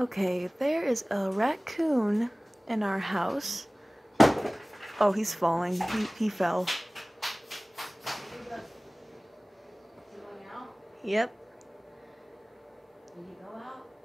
Okay, there is a raccoon in our house. Oh, he's falling. He, he fell. Yep.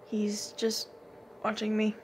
He's just watching me.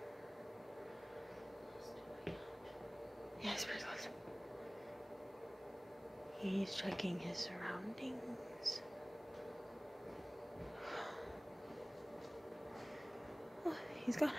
Yeah, he's pretty close. He's checking his surroundings. He's gone.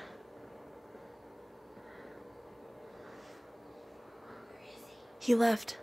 He left.